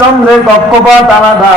চন্দ্রের কক্ষপথ আলাদা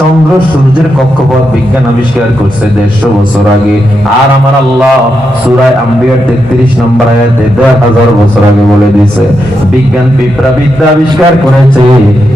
চন্দ্র সূর্যের কক্ষপথ বিজ্ঞান আবিষ্কার করছে দেড়শো বছর আগে। আর আমার আল্লাহ সুরায় আম্বিয়ার তেত্রিশ নম্বর আয়াতে দেড় হাজার বছর আগে বলে দিয়েছে, বিজ্ঞান পিঁপড়া বিদ্যা আবিষ্কার করেছে।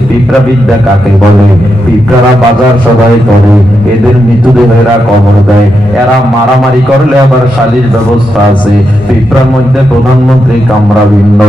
পিঁপড়া বিদ্যা কাকে বলে? পিঁপড়ারা বাজার সদাই করে, এদের মৃতদেহেরা কবর দেয়। এরা মারামারি করলে আবার শালীর ব্যবস্থা আছে। পিঁপড়ার মধ্যে প্রধানমন্ত্রী কামরা ভিন্ন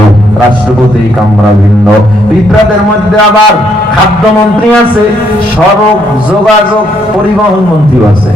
রাষ্ট্রপতি কামরা ভিন্ন পিঁপড়াদের মধ্যে আবার খাদ্যমন্ত্রী আছে সড়ক যোগাযোগ পরিবহন মন্ত্রী আছে।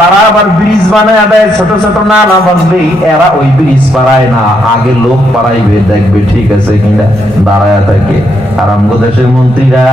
তারা আবার ব্রিজ বানায় দেয়, ছোট ছোট না না বাঁচলেই এরা ওই ব্রিজ পারায় না, আগে লোক পারাইবে দেখবে ঠিক আছে কিনা, দাঁড়ায় থাকে। আর আমগো দেশের মন্ত্রীরা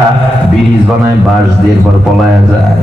ব্রিজ বানায়, বাঁশ দিয়ে পর পলায় যায়।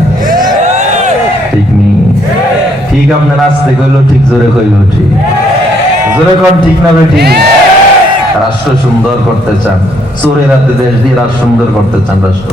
ঠিক নেই ঠিক আপনার আসতে কইলো, ঠিক জোরে কইলো, ঠিক। জোরে কোন, ঠিক না ঠিক রাষ্ট্র সুন্দর করতে চান চোরে রাতে দেশ দিয়ে রাষ্ট্র সুন্দর করতে চান, রাষ্ট্র।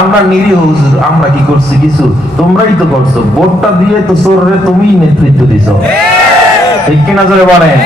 আমরা নিরীহ হুজুর, আমরা কি করছি কিছু? তোমরাই তো করছ। ভোটটা দিয়ে তো চোরের তুমি নেতৃত্ব দিছো। ঠিক কিনা জোরে বলেন?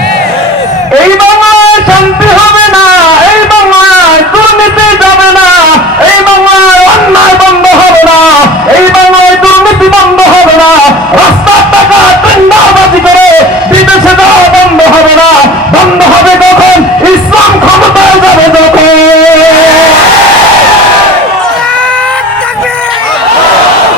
এই বাংলায়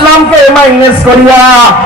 ইসলামকে মাইনাস করিয়া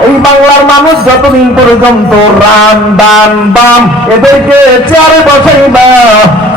এই বাংলার মানুষ যতদিন পর্যন্ত রাম দান বাম এদেরকে চেয়ারে বসাইবা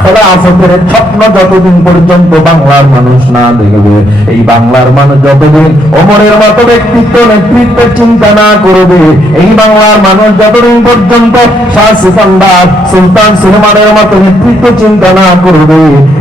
খেলাফতের স্বপ্ন যতদিন পর্যন্ত বাংলার মানুষ না দেখবে, এই বাংলার মানুষ যতদিন ওমরের মতো ব্যক্তিত্ব নেতৃত্বের চিন্তা না করবে, এই বাংলার মানুষ যতদিন পর্যন্ত শাহ সিকান্দার সুলতান সুলেমানের মতো নেতৃত্ব চিন্তা না করবে,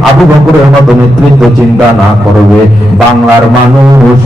আবু বকরের মতো নেতৃত্ব চিন্তা না করবে, বাংলার মানুষ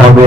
হবে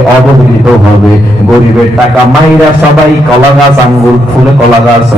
হবে, গরিবের টাকা মাইরা সবাই কলা গাছ আঙ্গুর ফুলে কলা গাছ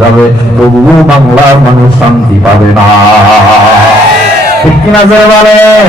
যাবে, তবুও বাংলার মানুষ শান্তি পাবে না। ঠিক কিনা জোরে বলেন?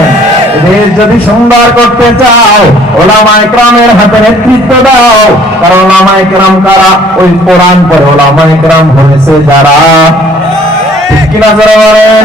দেশ যদি সুন্দর করতে চাও ওলামা একরামের হাতে নেতৃত্ব দাও। কারণ ওলামা একরাম কারা? ওই কোরআন পরে ওলামা একরাম হয়েছে যারা। ঠিক কিনা জোরে বলেন?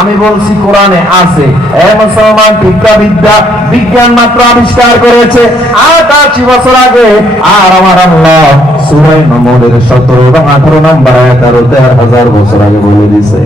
আমি বলছি, কোরআনে আছে। এ মুসলমান বিদ্যা বিদ্যা, বিজ্ঞান মাত্র আবিষ্কার করেছে। আর বছর আগে, আর আমার আল্লাহ সুরাই নম্বরের সতেরো এবং আঠারো নম্বর হাজার বছর আগে বলে দিছে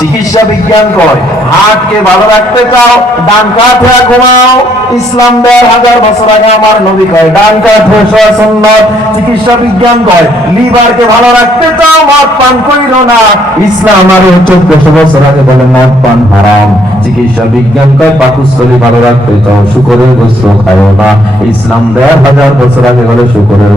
চিকিৎসা বিজ্ঞান কয় হার্টকে ভালো রাখতে চাও ডান কাঠে ঘুমাও। ইসলাম দেড় হাজার বছর আগে আমার নবী কয় ডান কাঠে সুন্নত চিকিৎসা বিজ্ঞান কয়। লিভারকে ভালো রাখতে চাও মদ পান কইরো না। ইসলাম আর চোদ্দশো বছর আগে বলে মদ পান হারাম। চিকিৎসা বিজ্ঞান কয় পাকুস্থলী ভালো রাখতে চাও শুকরের গোস্ত খায়ও না। ইসলাম দেড় হাজার বছর আগে বলে শুকরের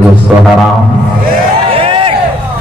গোস্ত হারাম।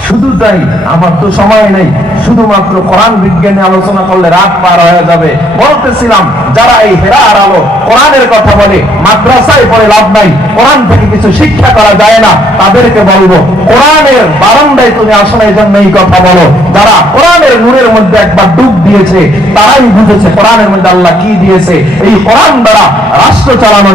শুধু তাই আমার তো সময় নেই। শুধুমাত্র কোরআন বিজ্ঞানে আলোচনা করলে রাত পার হয়ে যাবে। বলতেছিলাম, যারা এই হেরার আলো কোরআনের কথা বলে, মাদ্রাসায় পড়ে লাভ নাই, কোরআন থেকে কিছু শিক্ষা করা যায় না, তাদেরকে বলব, কোরআনের বারান্দায় তুমি আসলে এই জন্য এই কথা বলো। যারা কোরআনের নূরের মধ্যে একবার ডুব দিয়েছে, তারাই বুঝেছে কোরআনের মধ্যে আল্লাহ কি দিয়েছে। এই কোরআন দ্বারা রাষ্ট্র চালানো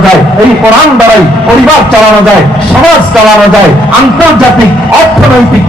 যায়, এই কোরআন দ্বারাই পরিবার চালানো যায়, সমাজ চালানো যায়, আন্তর্জাতিক, অর্থনৈতিক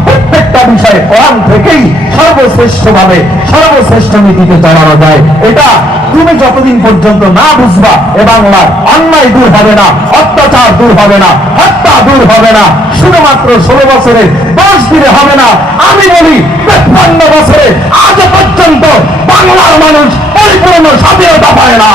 প্রত্যেকটা বিষয়ে কোরআন থেকেই সর্বশ্রেষ্ঠ ভাবে, সর্বশ্রেষ্ঠ নীতিতে চালানো যায়। এটা তুমি যতদিন পর্যন্ত না বুঝবা, এ বাংলার অন্যায় দূর হবে না, অত্যাচার দূর হবে না, হত্যা দূর হবে না, শুধুমাত্র ষোলো বছরে দশ দিনে হবে না, আমি বলি তেপ্পান্ন বছরে আজ পর্যন্ত বাংলার মানুষ পরিপূর্ণ স্বাধীনতা পায় না।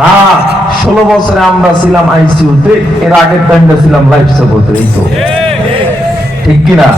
হ্যাঁ ষোলো বছরে আমরা ছিলাম আইসিউতে, এর আগের টাইমটা ছিলাম লাইফ সাপোর্টে এই তো। ঠিক কিনা?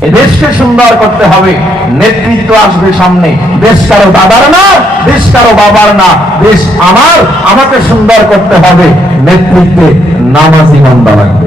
দেশকে সুন্দর করতে হবে। নেতৃত্ব আসবে সামনে। দেশ কারও দাদার না, দেশ কারও বাবার না। দেশ আমার, আমাকে সুন্দর করতে হবে। নেতৃত্বে নামাজি বান্দা লাগবে।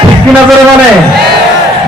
ঠিক কিনা করে মানে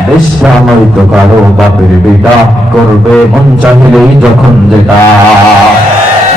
দেশটা নয়তো কারও বাপের বেটা করবে, মন চাহিলেই যখন যেটা।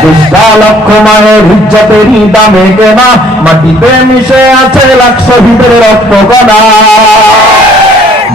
দেশটা লক্ষ মায়ের ইজ্জতেরই দামে কেনা, মাটিতে মিশে আছে লাখ শহীদের রক্ত কণা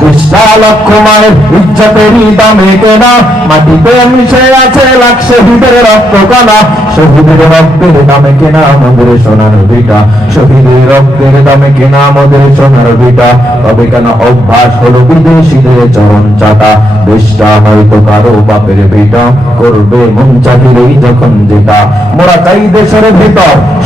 দুষ্টা লক্ষ মায়ের ইজ্জতেরই দামে কেনা, মাটিতে মিশে আছে লাখ শহীদের রক্ত কণা শহীদের রক্তের দামে কেনা আমাদের সোনার ভিটা। শহীদের রক্তের দামে কেনা আমাদের সোনার ভিটা। তবে কেন অভ্যাস হলো বিদেশিদের চরণ চাটা দেশটা নয়তো কারও বাপের ভিটা। করবে মন চাহিলেই যখন যেটা। মোরা চাই দেশের ভিতর।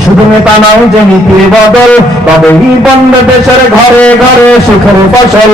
শুধু নেতা নয় যে নীতির বদল। তবে এই বন্ধ দেশের ঘরে ঘরে সুখের ফসল।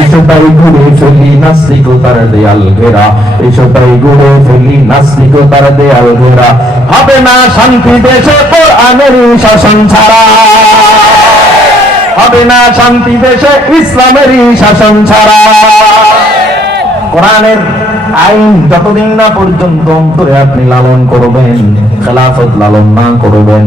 এসবটাই ঘুরে ফেলি নাস্তিকতার দেয়াল ঘেরা এসবটাই ঘুরে ফেলি নাস্তিকতার দেয়াল ঘেরা হবে না শান্তি দেশে কোরআনের শাসন ছাড়া। হবে না শান্তি দেশে ইসলামেরই শাসন ছাড়া। কোরআনের আইন যতদিন না পর্যন্ত অন্তরে আপনি লালন করবেন, খেলাফত লালন না করবেন,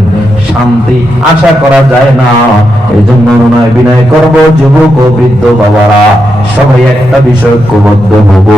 শান্তি আশা করা যায় না। এজন্য অনুনয় বিনয় করব, যুবক ও বৃদ্ধ বাবারা, সবাই একটা বিষয় ঐক্যবদ্ধ হব।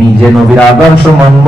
নিজে নবীর আদর্শ মানব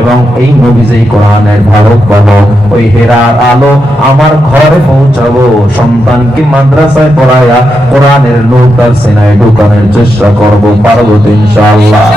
এবং এই নবী যেই কোরআনের ভারত পাবো, ওই হেরার আলো আমার ঘরে পৌঁছাবো। সন্তানকে মাদ্রাসায় পড়ায়া কোরআনের নূর তার সেনায় ঢুকানোর চেষ্টা করব, পারব ইনশাআল্লাহ।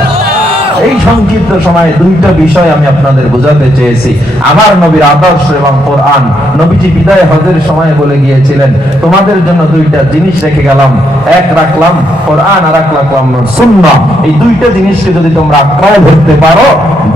এই সংক্ষিপ্ত সময়ে দুইটা বিষয় আমি আপনাদের বোঝাতে চেয়েছি। আমার নবীর আদর্শ এবং কোরআন। নবীজি বিদায় হজের সময় বলে গিয়েছিলেন তোমাদের জন্য দুইটা জিনিস রেখে গেলাম। এক রাখলাম কোরআন আর এক রাখলাম শূন্য এই দুইটা জিনিসকে যদি তোমরা আক্রয় ধরতে পারো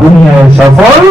দুনিয়ায় সফল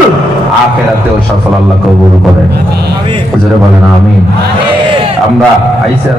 আখেরাতেও সফল। আল্লাহ কবুল করেন বলেন আমিন। আমরা আইসা